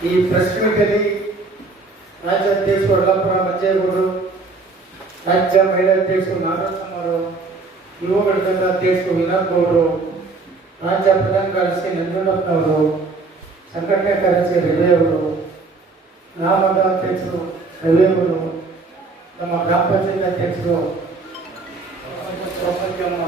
ಈ ಪ್ರೆಸ್ ಮೀಟಲ್ಲಿ ರಾಜ್ಯ ಅಧ್ಯಕ್ಷರು ಅಲ್ಲಪುರ ಮಂಜೇಗೌಡರು ರಾಜ್ಯ ಮಹಿಳಾ ಅಧ್ಯಕ್ಷರು ನಾಗರತ್ನವರು ಯುವ ಘಟಕದ ಅಧ್ಯಕ್ಷರು ವಿನೋದ್ ಗೌಡರು ರಾಜ್ಯ ಪ್ರಧಾನ ಕಾರ್ಯದರ್ಶಿ ನಂಜುಂಡಪ್ಪನವರು ಸಂಘಟನೆ ಕಾರ್ಯದರ್ಶಿ ರವಿ ಅವರು ಗ್ರಾಮದ ಅಧ್ಯಕ್ಷರು ರವಿ ಅವರು ನಮ್ಮ ಗ್ರಾಮ ಪಂಚಾಯತ್ ಅಧ್ಯಕ್ಷರು ಸೌಭಾಗ್ಯಮ್ಮ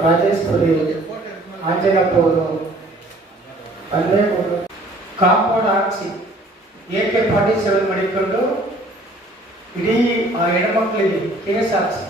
ರಾಜೇಶ್ವರಿ ಆಂಜನಪ್ಪ ಅವರು ಅನ್ವೇಗೌಡರು ಕಾಂಪೌಂಡ್ ಹಾಕಿಸಿ ಎ ಕೆ ಫಾರ್ಟಿ ಸೆವೆನ್ ಮಾಡಿಕೊಂಡು ಇಡೀ ಆ ಹೆಣ್ಮಕ್ಳಿಗೆ ಕೇಸ್ ಹಾಕಿಸಿ.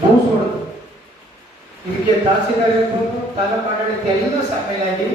ಬೂಸ್ ಹೊಡೆದು. ಇದಕ್ಕೆ ತಹಸೀಲ್ದಾರ್ ಇರ್ಬೋದು ತಾಲೂಕು ಆಡಳಿತ ಎಲ್ಲ ಸಮ್ಮೇಲಾಗಿ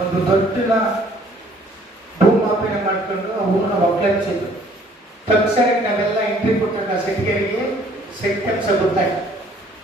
ಒಂದು ದೊಡ್ಡ ಭೂಮಾಪನ ಮಾಡಿಕೊಂಡು ಆ ಊರನ್ನ ಒಕ್ಕಲಿಸಿದ್ರು ತಕ್ಷಣಕ್ಕೆ ನಾವೆಲ್ಲ ಎಂಟ್ರಿ ಕೊಟ್ಟಾಗ ಸೆಟ್ಗೆರಿಗೆ ಸೆಟ್ ಕೆಲಸ ಗೊತ್ತಾಯ್ತು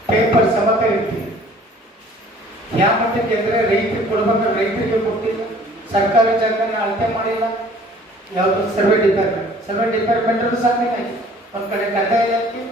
ಪೇಪರ್ ಸಮತ ಇರ್ತೀವಿ ಯಾವ ಮಟ್ಟಕ್ಕೆ ಅಂದರೆ ರೈತರಿಗೆ ಕೊಡ್ಬೇಕಾದ್ರೆ ರೈತರಿಗೆ ಕೊಟ್ಟಿಲ್ಲ ಸರ್ಕಾರಿ ಜಾಗನ ಅಳತೆ ಮಾಡಿಲ್ಲ. ಯಾವುದು ಸರ್ವೆ ಡಿಪಾರ್ಟ್ಮೆಂಟ್ ಸರ್ವೆ ಡಿಪಾರ್ಟ್ಮೆಂಟ್ ಸಾಧನೆ ಒಂದ್ ಕಡೆ ಕಂದಾಯ ಇಲಾಖೆ,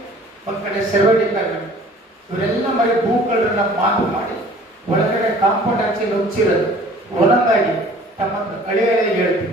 ಒಂದ್ ಕಡೆ ಸರ್ವೆ ಡಿಪಾರ್ಟ್ಮೆಂಟ್ ಇವರೆಲ್ಲ ಮರಿ ಭೂಗಳನ್ನ ಮಾತು ಮಾಡಿ ಒಳಗಡೆ ಕಾಂಪೌಂಡ್ ಹಚ್ಚಿ ನುಚ್ಚಿರೋದು ಒಂದೊಂದಾಗಿ ತಮ್ಮ ಹಳೆ ಹೇಳ್ತೀವಿ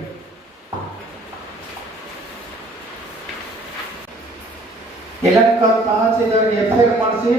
ಎಲ್ಲಕ್ಕ ತಹಸೀಲ್ದಾರ್ ಎಫ್ ಐ ಮಾಡಿಸಿ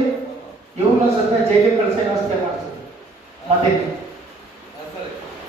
ಇವನ ಸದ್ಯ ಜೈಲಿಗೆ ಕಳಿಸೋ ವ್ಯವಸ್ಥೆ ಮಾಡಿಸಿ. ಮತ್ತೆ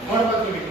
ನೋಡ್ಬೇಕು ಇಲ್ಲಿ.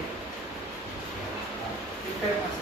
ಈ ಕಡೆ ಮಾಡ್ಸಿ.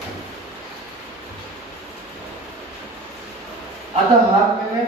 ಅದು ಆದ್ಮೇಲೆ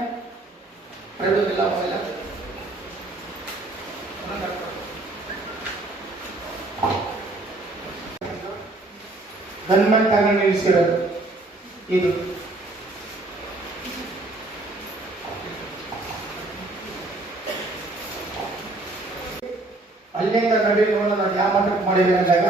ಪ್ರಯೋಜನ ಅವೆಲ್ಲ ಗನ್ಮೆಂಟ್ ಆಗಿ ನಿಲ್ಲಿಸಿರೋದು. ಇದು. ಅಲ್ಲಿಂದ ನಡಿ ನೋಡೋಣ ನಾನು ಯಾವ ಮಟ್ಟಕ್ಕೆ ಮಾಡಿದ್ದೇನೆ ಅಂದಾಗ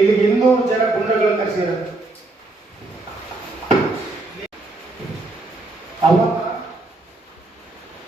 ಇಲ್ಲಿ ಇನ್ನೂರು ಜನ ಗುಂಡಗಳು ಕರೆಸಿರೋದು ಅವಾಗ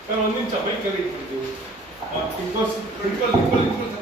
ಸರ್ ಒಂದು ನಿಮಿಷ ಬೈಕಲ್ಲಿ ಇಟ್ಬಿಟ್ಟು ಇಂಕೋಸ್ ಇಂಕೋಸ್ ಇಂಕೋಸ್ ಮೈ ಕೈ ಹಿಡ್ಕೊಳ್ಳಿ ಸರ್ ಈ ಕಡೆ ಈ ಕಡೆ ಇಲ್ಲಿ ನೋಡಿ ಇಂಕೋಸ್ ಈಗ ತಾವು ಒಂದು ಒಂದು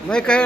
ನಿಮಿಷ ಕೈ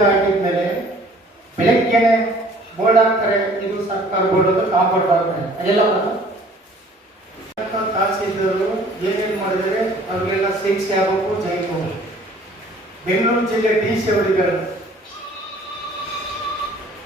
ಹಾಕಿದ್ಮೇಲೆ ಬೆಳಗ್ಗೆನೆ ಬೋರ್ಡ್ ಹಾಕ್ತಾರೆ ಇದು ಸರ್ಕಾರ ಬೋರ್ಡ್ ಅದು ಕಾಂಪೌಂಡ್ ಹಾಕ್ತಾರೆ ಅದೆಲ್ಲ ತಹಸೀಲ್ದಾರರು ಏನೇನು ಮಾಡಿದರೆ ಅವ್ರಿಗೆಲ್ಲ ಶಿಕ್ಷೆ ಆಗಬೇಕು ಹೋಗ್ಬೇಕು ಬೆಂಗಳೂರು ಜಿಲ್ಲೆ ಡಿ ಸಿ ಅವರಿದ್ದಾರೆ.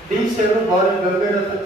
ಡಿ ಸಿ ಅವರು ಭಾರಿ ಗಂಭೀರತೆ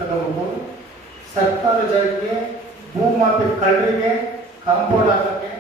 ಸರ್ಕಾರ ಜಾಗಕ್ಕೆ ಭೂಮಾಪಿ ಕಳ್ಳರಿಗೆ ಕಾಂಪೌಂಡ್ ಹಾಕಕ್ಕೆ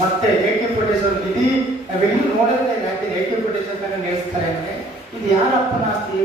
ಮತ್ತೆ ಎ ಕೆ ಪೊಟೇಶನ್ ಇಡೀ ನಾವೆಲ್ಲೂ ನೋಡಿದ್ರೆ ಯಾಕೆ ಎ ಕೆ ಪೊಟೇಶನ್ ನಿಲ್ಲಿಸ್ತಾರೆ ಅಂದರೆ ಇದು ಯಾರಪ್ಪನ ಆಸ್ತಿ?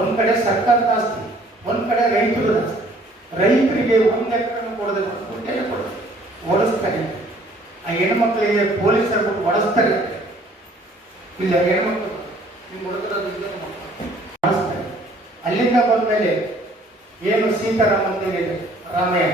ಒಂದ್ ಕಡೆ ಸರ್ಕಾರದ ಆಸ್ತಿ, ಒಂದು ಕಡೆ ರೈತರದ ಆಸ್ತಿ. ರೈತರಿಗೆ ಒಂದು ಎಕರೆ ಕೊಡದೆ ಗುಂಟೆಗೆ ಕೊಡೋದು ಓಡಿಸ್ತಾರೆ. ಆ ಹೆಣ್ಮಕ್ಳಿಗೆ ಪೊಲೀಸರು ಕೊಟ್ಟು ಓಡಿಸ್ತಾರೆ. ಇಲ್ಲ, ಹೆಣ್ಮಕ್ಳು ನಿಮ್ಗೆ ಹೊಡೆದಿರೋದು ಇದೇ ಮಕ್ಕಳು. ಓಡಿಸ್ತಾರೆ ಬಂದ ಮೇಲೆ ಏನು ಸೀತಾರಾಮ ಅಂತ ರಾಮಯ್ಯ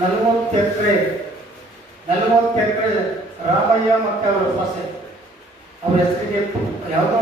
ನಲವತ್ತು ಎಕರೆ ನಲವತ್ತು ಎಕರೆ ರಾಮಯ್ಯ ಮತ್ತೆ ಅವರ ಸೊಸೆ, ಅವ್ರ ಹೆಸರಿಗೆ ಯಾವುದೋ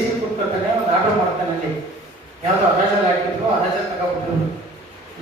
ಸಿ ಕೊಟ್ಕೊತಾನೆ ಒಂದು ಆರ್ಡರ್ ಮಾಡ್ತಾನೆ ಅಲ್ಲಿ. ಯಾವುದೋ ಅರಾಜಲ್ಲಿ ಹಾಕಿದ್ರು ಅರಾಜ ತಗೊಬಿಟ್ರು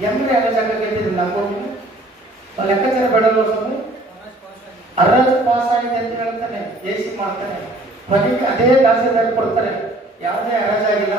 ಎಮ್ಮೆ ಅರಾಜ ಹಾಕಿದ್ರು ನಂಬೋದು ಲೆಕ್ಕಾಚಾರ ಬೇಡಲ್ವ ಸ್ವಾಮಿ ಅರಾಜ್ ಪಾಸ್ ಆಗಿದೆ ಅಂತ ಹೇಳ್ತಾನೆ ಸಿ ಮಾಡ್ತಾನೆ. ಕೊನೆಗೆ ಅದೇ ತಹಸೀಲ್ದಾರ್ ಕೊಡ್ತಾರೆ. ಯಾವುದೇ ಅರಾಜ ಆಗಿಲ್ಲ.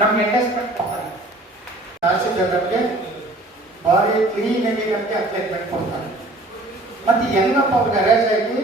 ನಮ್ಗೆ ಎಂಡಸ್ಮೆಂಟ್ ಕೊಡ್ತಾರೆ ತಹಸೀಲ್ದಾರ್ಗೆ ಭಾರಿ ಕ್ಲೀನ್ ಆಗಿ ನಮಗೆ ಅಪ್ಲೈಮೆಂಟ್ ಕೊಡ್ತಾರೆ. ಮತ್ತೆ ಹೆಂಗಪ್ಪ ಅವ್ರಿಗೆ ಹರಾಜಾಗಿ ಆಗಿ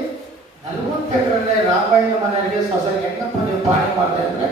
ನಲ್ವತ್ತು ಎಕರೆ ರಾಮಾಯಣ ಮನೆಗೆ ಸೊಸೆ ಹೆಂಗಪ್ಪ ನೀವು ಪಾಣಿ ಮಾಡಿದೆ ಅಂದ್ರೆ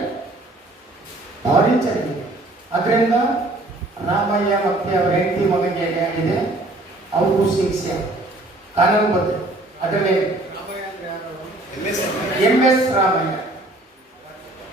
ಭಾರಿ ಚೆನ್ನಾಗಿದೆ ಅದರಿಂದ ರಾಮಯ್ಯ ಮತ್ತೆ ಅವರ ಹೆಂಡತಿ ಮಗನಿಗೆ ಏನಾಗಿದೆ ಅವ್ರಿಗೂ ಶಿಕ್ಷೆ ಕಾನೂನು ಬಂದಿದೆ ಅದರಲ್ಲಿ ಎಂ ಎಸ್ ರಾಮಯ್ಯ.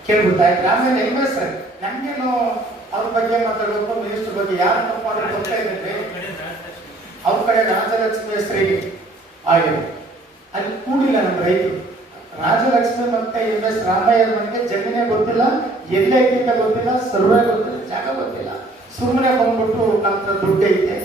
ಕೇಳ್ಬಿಡ್ತಾ ಆಮೇಲೆ ಎಂ ಎಸ್ ನಮ್ಗೇನು ಅವ್ರ ಬಗ್ಗೆ ಮಾತಾಡಬೇಕು ಮಿನಿಸ್ಟರ್ ಬಗ್ಗೆ ಯಾರು ತಪ್ಪು ಮಾಡಿದ್ರೆ ಗೊತ್ತೇ ಇದೆ ಅವ್ರ ಕಡೆ ರಾಜಲಕ್ಷ್ಮಿ ಹೆಸರಿ ಆಗಿದೆ ಅಲ್ಲಿ ಕೂಡಿಲ್ಲ ನಮ್ಮ ರೈತರು. ರಾಜಲಕ್ಷ್ಮಿ ಮತ್ತೆ ಎಂ ಎಸ್ ರಾಮಯ್ಯ ಮನೆಗೆ ಜಮೀನೇ ಗೊತ್ತಿಲ್ಲ. ಎಲ್ಲೇ ಅಂತ ಗೊತ್ತಿಲ್ಲ, ಸರ್ವೆ ಗೊತ್ತಿಲ್ಲ, ಜಾಗ ಗೊತ್ತಿಲ್ಲ. ಸುಮ್ಮನೆ ಬಂದ್ಬಿಟ್ಟು ನಮ್ಮ ಹತ್ರ ದುಡ್ಡು ಐತೆ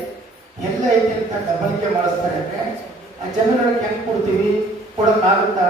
ಎಲ್ಲ ಐತೆ ಅಂತ ದಬಲಿಕೆ ಮಾಡಿಸ್ತಾರೆ ಅಂದ್ರೆ ಆ ಜಮೀನುಗಳಿಗೆ ಹೆಂಗ್ ಕೊಡ್ತೀವಿ? ಕೊಡೋಕ್ಕಾಗುತ್ತಾ?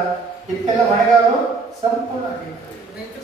ಇದಕ್ಕೆಲ್ಲ ಹೊಣೆಗಾರರು ಸಂಪೂರ್ಣ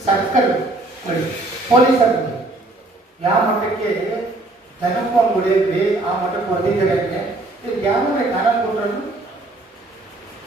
ಸರ್ಕಾರ ಪೊಲೀಸರು ಯಾವ ಮಟ್ಟಕ್ಕೆ ದನಪ್ಪ ಮುಡಿಯಲ್ಲಿ ಆ ಮಟ್ಟಕ್ಕೆ ಹೊಡೆದಿದ್ದಾರೆ ಅಂದರೆ ಇದಕ್ಕೆ ಯಾವ ಕಾರಣ ಕೊಟ್ಟರು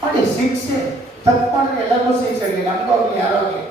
ಮಾಡಿ ಶಿಕ್ಷೆ, ತಪ್ಪು ಎಲ್ಲರೂ ಎಲ್ಲರಿಗೂ ಶಿಕ್ಷೆ ಆಗಲಿ ನಮಗೂ ಆಗಲಿ, ಯಾರೋ ಆಗಲಿ,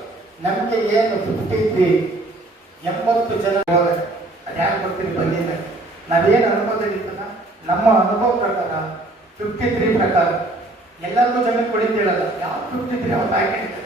ನಮಗೆ ಏನು ಫಿಫ್ಟಿ ತ್ರೀ ಎಂಬತ್ತು ಜನ ಹೋದರೆ ಅದು ಯಾರು ಕೊಡ್ತೀನಿ ಬಂದಿದ್ದೆ ನಾವೇನು ಅನುಭವದಲ್ಲಿತ್ತಲ್ಲ ನಮ್ಮ ಅನುಭವ ಪ್ರಕಾರ ಫಿಫ್ಟಿ ತ್ರೀ ಪ್ರಕಾರ, ಎಲ್ಲರಿಗೂ ಜನಕ್ಕೆ ಕೊಡಿ ಅಂತ ಹೇಳಲ್ಲ. ಯಾವ ಫಿಫ್ಟಿ ತ್ರೀ ಅವ್ರು ಹಾಕಿರ್ತಾರೆ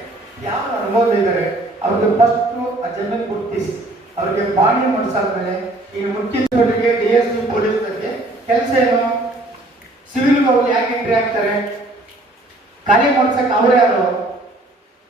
ಯಾವ ಅನುಭವದಲ್ಲಿದ್ದಾರೆ ಅವ್ರಿಗೆ ಫಸ್ಟು ಆ ಜಮೀನು ಗುರುತಿಸಿ ಅವ್ರಿಗೆ ಬಾಣಿ ಮಾಡಿಸಾದ್ಮೇಲೆ ಈ ಮುಖ್ಯಸ್ಥರಿಗೆ ಡಿ ಎಸ್ ಪೊಲೀಸ್ ಪೊಲೀಸರಿಗೆ ಕೆಲಸ ಏನು? ಸಿವಿಲ್ ಅವ್ರು ಯಾಕೆ ಎಂಟ್ರಿ ಆಗ್ತಾರೆ? ಖಾಲಿ ಮಾಡ್ಸಕ್ಕೆ ಅವರೇ ಯಾರು?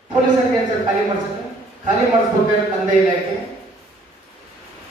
ಪೊಲೀಸರಿಗೆ ಏನ್ ಸರ್ ಖಾಲಿ ಮಾಡ್ಸಕ್ಕೆ ಖಾಲಿ ಮಾಡಿಸ್ಬೇಕಾದ್ರೆ ಕಂದಾಯ ಇಲಾಖೆ.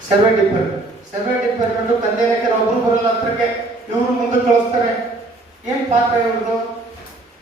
ಸರ್ವೆ ಡಿಪಾರ್ಟ್ಮೆಂಟ್ ಸರ್ವೆ ಡಿಪಾರ್ಟ್ಮೆಂಟ್ ಕಂದಾಯ ಇಲಾಖೆ ಒಬ್ರು ಬರಲ್ಲ, ಹತ್ರಕ್ಕೆ ಇವರು ಮುಂದಕ್ಕೆ ಕಳಿಸ್ತಾರೆ. ಏನ್ ಪಾತ್ರ ಇವ್ರದ್ದು?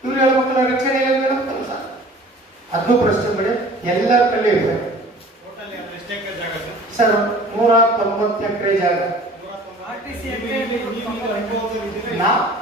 ಇವ್ರು ಹೇಳ್ಬೇಕಲ್ಲ, ರಕ್ಷಣೆ ಸರ್ ಅದನ್ನು ಪ್ರಶ್ನೆ ಮಾಡಿ ಎಲ್ಲರ ಕಲ್ಲಿ ಇದೆ ಸರ್ ಸರ್ ನೂರ ತೊಂಬತ್ತು ಎಕರೆ ಜಾಗ.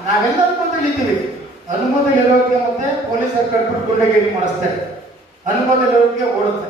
ನಾವೆಲ್ಲ ಅನುಮತಿಲಿದ್ದೀವಿ ಇರೋಕೆ ಮತ್ತೆ ಪೊಲೀಸರು ಕಟ್ಬಿಟ್ಟು ಗುಂಡಗಿರಿ ಮಾಡಿಸ್ತಾರೆ. ಅನುಭವದಲ್ಲಿರೋರಿಗೆ ಓಡುತ್ತೆ.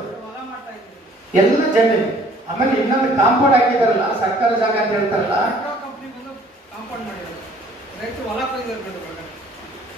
ಎಲ್ಲ ಜಮೀನು ಆಮೇಲೆ ಇನ್ನೊಂದು ಕಾಂಪೌಂಡ್ ಹಾಕಿದಾರಲ್ಲ ಸರ್ಕಾರ ಜಾಗ ಅಂತ ಹೇಳ್ತಾರಲ್ಲ.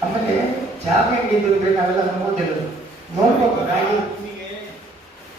ಆಮೇಲೆ ಜಾಗ ಹೆಂಗಿದ್ರೆ ಅಂದ್ರೆ ನಾವೆಲ್ಲ ಅನುಮತಿಲ್ಲ ನೋಡ್ಬೇಕು. ಗಾಡಿ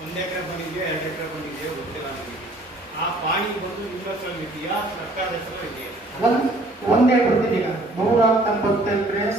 ಒಂದು ಎಕರೆ ಬಂದಿದೆಯಾ ಎರಡು ಎಕರೆ ಬಂದಿದೆಯೋ ಗೊತ್ತಿಲ್ಲ ನನಗೆ ಆ ಪಾಣಿ ಬಂದು ನಿಮ್ಮ ಇದೆಯಾ ಸರ್ಕಾರದ ಹೆಸರು ಇದೆಯಾ ಒಂದ್ ಒಂದೇ ಈಗ ನೂರ ತೊಂಬತ್ತು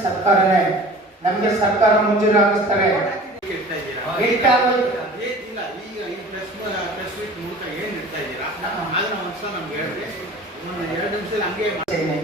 ಸರ್ಕಾರನೇ. ನಮ್ಗೆ ಸರ್ಕಾರ ಮಂಜೂರು ಹಾಕಿಸ್ತಾರೆ ಇಡ್ತಾ ಇಲ್ಲ. ಈಗ ಈ ಪ್ರೆಸ್ ಪ್ರೆಸ್ ಮೀಟ್ ಮೂಲಕ ಏನು ಇಡ್ತಾ ಇದ್ದೀರಾ? ಅದನ್ನ ಒಂದ್ಸಲ ನಮ್ಗೆ ಹೇಳಿದ್ರೆ ಎರಡು ನಿಮಿಷದಲ್ಲಿ ಹಂಗೆ ಮಾಡಿ. ಸೇನೆ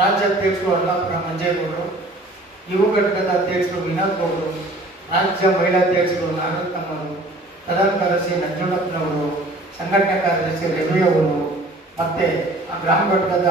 ರಾಜ್ಯ ಅಧ್ಯಕ್ಷರು ಅಲ್ಲಾಪುರ ಮಂಜೇಗೌಡರು ಯುವ ಘಟಕದ ಅಧ್ಯಕ್ಷರು ವಿನೋದ್ ಗೌಡರು ರಾಜ್ಯ ಮಹಿಳಾ ಅಧ್ಯಕ್ಷರು ನಾಗರತ್ನಮ್ಮರು ಪ್ರಧಾನ ಕಾರ್ಯದರ್ಶಿ ನಂಜುಣ್ಣಪ್ಪನವರು ಸಂಘಟನಾ ಕಾರ್ಯದರ್ಶಿ ರವಿ ಅವರು ಮತ್ತೆ ಆ ಗ್ರಾಮ ಘಟಕದ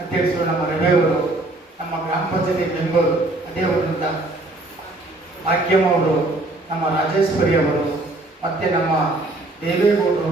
ಅಧ್ಯಕ್ಷರು ನಮ್ಮ ರವಿ ಅವರು ನಮ್ಮ ಗ್ರಾಮ ಪಂಚಾಯತಿ ಬೆಂಗಳೂರು ಅದೇ ಊರಿನಿಂದ ಭಾಗ್ಯಮ್ಮ ನಮ್ಮ ರಾಜೇಶ್ವರಿ ಅವರು ಮತ್ತೆ ನಮ್ಮ ದೇವೇಗೌಡರು,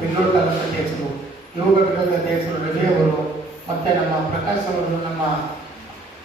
ಬೆಂಗಳೂರು ತಾಲೂಕು ಅಧ್ಯಕ್ಷರು, ಯುವ ಘಟಕದ ಅಧ್ಯಕ್ಷರು ರವಿ ಅವರು ಮತ್ತೆ ನಮ್ಮ ಪ್ರಕಾಶ್ ಅವರು, ನಮ್ಮ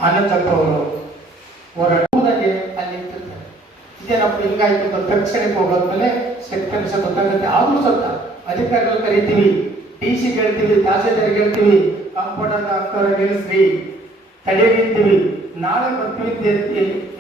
ಆನಂದಪ್ಪ ಅವರು ನಿಂತಿರ್ತಾರೆ ಇದೇನಪ್ಪ ಹಿಂಗಾಯ್ತು ಅಂತ ತಕ್ಷಣಕ್ಕೆ ಹೋಗೋದ್ಮೇಲೆ ಸೆಕ್ಟರ್ಸ್ ಗೊತ್ತಾಗುತ್ತೆ ಆದ್ರೂ ಸ್ವಲ್ಪ ಅಧಿಕಾರಿಗಳು ಕರಿತೀವಿ ಡಿ ಸಿ ಕೇಳ್ತೀವಿ ತಹಸೀಲ್ದಾರ್ ಹೇಳ್ತೀವಿ ಕಾಂಪೌಂಡರ್ ಗೆಲ್ಸ್ರಿ ನಿಲ್ಲಿಸ್ರಿ ತಡೆಯಂತೀವಿ ನಾಳೆ ಬರ್ತೀವಿ ಅಂತ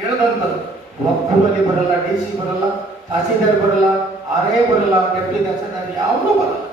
ಹೇಳ್ದಂಥದ್ದು ಒಬ್ಬರಲ್ಲಿ ಬರಲ್ಲ, ಡಿ ಸಿ ಬರಲ್ಲ, ತಹಸೀಲ್ದಾರ್ ಬರಲ್ಲ, ಆರ್ ಎ ಬರಲ್ಲ, ಡೆಪ್ಟಿ ತಹಸೀಲ್ದಾರ್ ಯಾವುದೂ ಬರಲ್ಲ.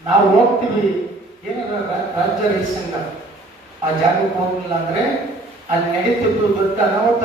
ನಾವು ಹೋಗ್ತೀವಿ. ಏನಾರ ರಾಜ್ಯ ರೈಸ್ ಆ ಜಾಗಕ್ಕೆ ಹೋಗಿಲ್ಲ ಅಂದ್ರೆ ಅಲ್ಲಿ ನಡೀತಿದ್ದು ದೊಡ್ಡ ಅನಾಹುತ.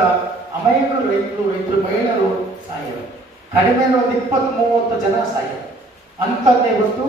ಅಮಾಯಕರು ರೈತರು ರೈತರು ಮಹಿಳೆಯರು ಸಾಯರು ಕಡಿಮೆ ಅಂದ್ರೆ ಒಂದು ಇಪ್ಪತ್ತು ಮೂವತ್ತು ಜನ ಸಾಯರು ಅಂಥದ್ದೇ ಇವತ್ತು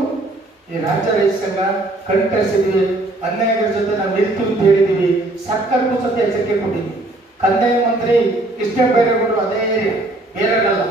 ಈ ರಾಜ್ಯ ರೈತ ಸಂಘ ಕಣ್ಕರಿಸಿದ್ವಿ ಅನ್ಯಾಯಗಳ ಜೊತೆ ನಾವು ನಿಂತು ಅಂತ ಹೇಳಿದೀವಿ ಸರ್ಕಾರಕ್ಕೂ ಸತ್ಯ ಎಚ್ಚರಿಕೆ ಕೊಟ್ಟಿದ್ವಿ. ಕಂದಾಯ ಮಂತ್ರಿ ಇಷ್ಟೇ ಬೈರೇಗೌಡರು ಅದೇ ಏರಿಯಾ ಬೇರೆಗಲ್ಲ.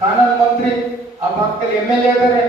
ಕಾನೂನು ಮಂತ್ರಿ, ಆ ಭಾಗದಲ್ಲಿ ಎಂ ಎಲ್ ಎ ಬೇರೆ.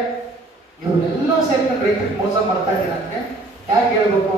ಇವರೆಲ್ಲ ಸೇರ್ಕೊಂಡು ರೈತರಿಗೆ ಮೋಸ ಮಾಡ್ತಾ ಇದ್ದೀರಂತೆ ಯಾಕೆ ಹೇಳ್ಬೇಕು?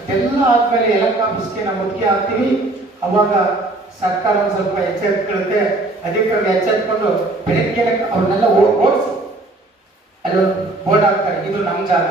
ಅದೆಲ್ಲ ಆದ್ಮೇಲೆ ಎಲೆಕ್ಟ್ ಆಫೀಸ್ಗೆ ನಾವು ಒತ್ತಿಗೆ ಹಾಕ್ತೀವಿ. ಅವಾಗ ಸರ್ಕಾರ ಒಂದು ಸ್ವಲ್ಪ ಎಚ್ಚರಿಕೊಳ್ಳುತ್ತೆ ಅಧಿಕಾರಿಗಳು ಎಚ್ಚರಿಕೊಂಡು ಬೆಳಗ್ಗೆ ಅವ್ರನ್ನೆಲ್ಲ ಓಡಿಸಿ. ಅಲ್ಲಿ ಬೋರ್ಡ್ ಹಾಕ್ತಾರೆ, ಇದು ನಮ್ಮ ಜಾಗ.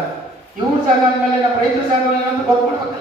ಇವ್ರ ಜಾಗ ಅಂದಮೇಲೆ ನಮ್ಮ ರೈತರ ಜಾಗ ಅಂತ ಗೊತ್ಕೊಡ್ಬೇಕಲ್ಲ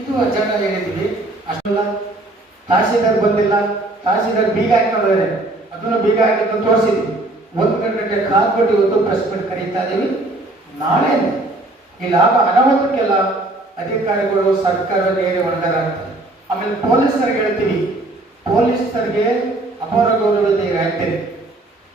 ಇದು ಜಾಗ ಹೇಳಿದ್ವಿ. ಅಷ್ಟಲ್ಲ ತಹಸೀಲ್ದಾರ್ ಬಂದಿಲ್ಲ. ತಹಸೀಲ್ದಾರ್ ಬೀಗ ಹಾಕೊಂಡ್ರೆ ಅದನ್ನು ಬೀಗ ಹಾಕಿದ್ದು ತೋರಿಸಿದ್ವಿ. ಒಂದು ಗಂಟೆ ಕಾದ್ಬಿಟ್ಟು ಇವತ್ತು ಪ್ರೆಸ್ ಮೀಟ್ ಕರೀತಾ ಇದೀವಿ. ನಾಳೆ ಈ ಲಾಭ ಅನಾಹುತಕ್ಕೆಲ್ಲ ಅಧಿಕಾರಿಗಳು, ಸರ್ಕಾರ, ನೇರ ಹೊಣೆಗಾರಾಗ್ತಾರೆ ಆಮೇಲೆ ಪೊಲೀಸರಿಗೆ ಹೇಳ್ತೀನಿ. ಪೊಲೀಸರಿಗೆ ಅಪಾರ ಗೌರವತೆ ಈಗ ಹೇಳ್ತೀವಿ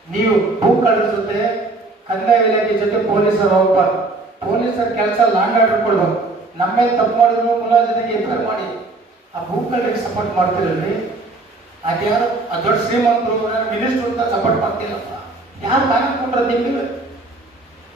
ನೀವು ಭೂ ಜೊತೆ ಕಂದಾಯ ಇಲಾಖೆ ಜೊತೆ ಪೊಲೀಸರು ಹೋಗ್ಬಾರ್ದು ಪೊಲೀಸರ ಕೆಲಸ ಲಾಂಡ್ ಆರ್ಡರ್ ನಮ್ಮ ಮೇಲೆ ತಪ್ಪು ಮಾಡಿದ್ರು ಮುಲಾಜಿಗೆ ಎಫ್ ಮಾಡಿ. ಆ ಭೂ ಕಳ್ಳರಿಗೆ ಸಪೋರ್ಟ್ ಮಾಡ್ತಿರಲ್ರಿ ಅದ್ಯಾರು ಆ ದೊಡ್ಡ ಶ್ರೀಮಂತರು ಮಿನಿಸ್ಟ್ರು ಅಂತ ಸಪೋರ್ಟ್ ಮಾಡ್ತಿಲ್ಲಪ್ಪ. ಯಾರು ಬ್ಯಾಂಕ್ ಕೊಟ್ಟರೆ ನಿಮಗೆ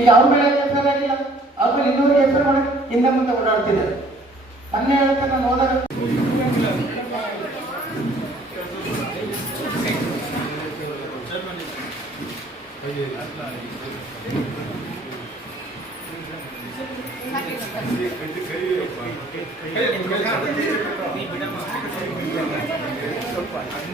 ಈಗ ಅವ್ರ ಮೇಲೆ ಎಫ್ ಐ ಆಗಿಲ್ಲ ಅವ್ರ ಮೇಲೆ ಇನ್ನೂರಿಗೆ ಎಫ್ ಐ ಮಾಡಿ ಹಿಂದೆ ಮುಂದೆ ಓಡಾಡ್ತಿದ್ದಾರೆ. అన్ని ఏదైతే మోదరు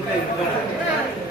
Thank you.